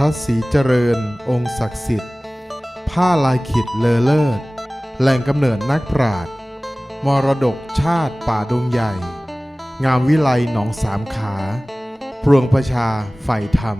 พระศรีเจริญ องค์ศักดิ์สิทธิ์ ผ้าลายขิดเลอเลิศ แหล่งกำเนิดนักปราชญ์มรดกชาติป่าดงใหญ่ งามวิไลหนองสามขา ปรวงประชาฝ่ธรรม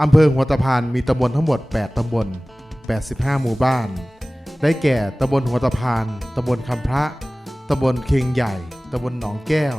อำเภอหัวตะพานมีตำบลทั้งหมด 8 ตำบล 85 หมู่บ้าน ได้แก่ ตำบลหัวตะพาน ตำบลคำพระ ตำบลเคงใหญ่ ตำบลหนองแก้ว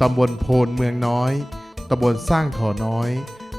ตำบลโพนเมืองน้อย ตำบลสร้างถอน้อย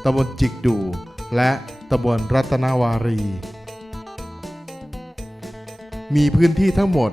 ตำบลจิกดู่และตำบลรัตนาวารี มีพื้นที่ทั้งหมด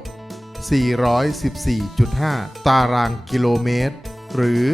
414.5 ตารางกิโลเมตร หรือ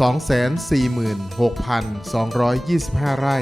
246,225 ไร่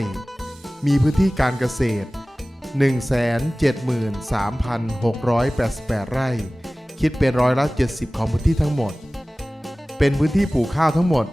มีพื้นที่การเกษตร 173,688 ไร่ คิดเป็นร้อยละ 70 ของพื้นที่ทั้งหมด เป็นพื้นที่ปลูกข้าวทั้งหมด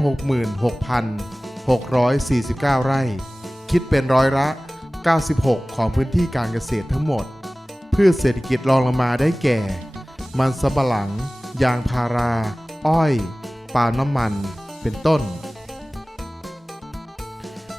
166,649 ไร่ คิดเป็นร้อยละ 96 ของพื้นที่การเกษตรทั้งหมด พืชเศรษฐกิจรองลงมาได้แก่ มันสำปะหลัง ยางพารา อ้อย ปาล์มน้ำมัน เป็นต้น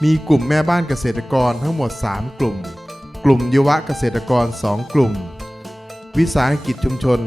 มีกลุ่มแม่บ้านเกษตรกรทั้งหมด 3 กลุ่ม กลุ่มยุวเกษตรกร 2 กลุ่ม วิสาหกิจชุมชน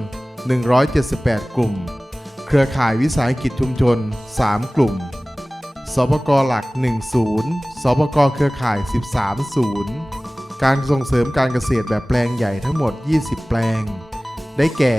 178 กลุ่ม เครือข่ายวิสาหกิจชุมชน 3 กลุ่ม สปกหลัก1ศูนย์สปกเครือข่าย 13 ศูนย์ การส่งเสริมการเกษตรแบบแปลงใหญ่ทั้งหมด 20 แปลง ได้แก่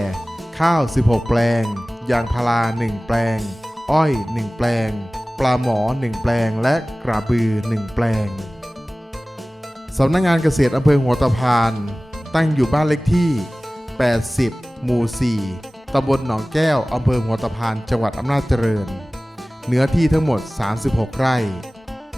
ข้าว 16 แปลง ยางพารา 1 แปลง อ้อย 1 แปลง ปลาหมอ 1 แปลง และกระบือ 1 แปลง สำนักงงานเกษตรอำเภอหัวตะพาน ตั้งอยู่บ้านเลขที่ 80 หมู่ 4 ตำบลหนองแก้ว อำเภอหัวตะพาน จังหวัดอำนาจเจริญ เนื้อที่ทั้งหมด 36 ไร่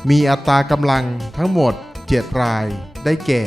มีอัตรากำลังทั้งหมด 7 ราย ได้แก่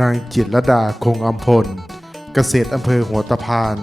นางจิตรดาคงอัมพล เกษตรอำเภอหัวตะพาน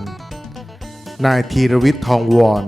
นายธีรวิทย์ทองวอน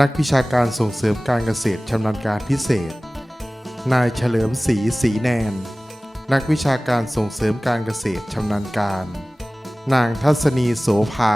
นักวิชาการส่งเสริมการเกษตรชำนาญการพิเศษ นายเฉลิมศรีศรีแนน นักวิชาการส่งเสริมการเกษตรชำนาญการ นางทัศนีโสภา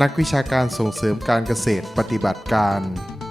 นักวิชาการส่งเสริมการเกษตรปฏิบัติการ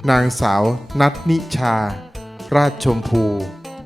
นางสาวนัทนิชา ราชชมพู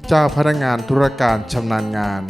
เจ้าพนักงานธุรการชำนาญงาน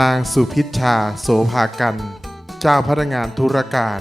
นางสุพิชชาโสภากัน เจ้าพนักงานธุรการ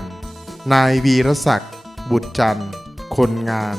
นายวีรศักดิ์ บุตรจันทร์ คนงาน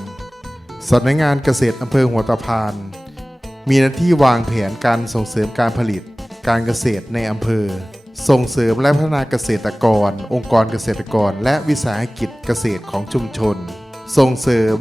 สำนักงานเกษตรอำเภอหัวตะพาน มีหน้าที่วางแผนการส่งเสริมการผลิต การเกษตรในอำเภอ ส่งเสริมและพัฒนาเกษตรกร องค์กรเกษตรกร และวิสาหกิจเกษตรของชุมชน ส่งเสริม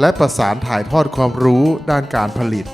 และประสานถ่ายทอดความรู้ด้านการผลิต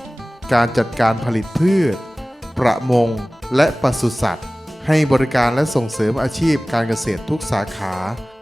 การจัดการผลิตพืช ประมง และปศุสัตว์ ให้บริการและส่งเสริมอาชีพการเกษตรทุกสาขา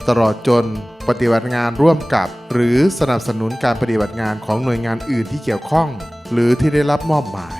ตลอดจนปฏิบัติงานร่วมกับ หรือสนับสนุนการปฏิบัติงานของหน่วยงานอื่นที่เกี่ยวข้อง หรือที่ได้รับมอบหมาย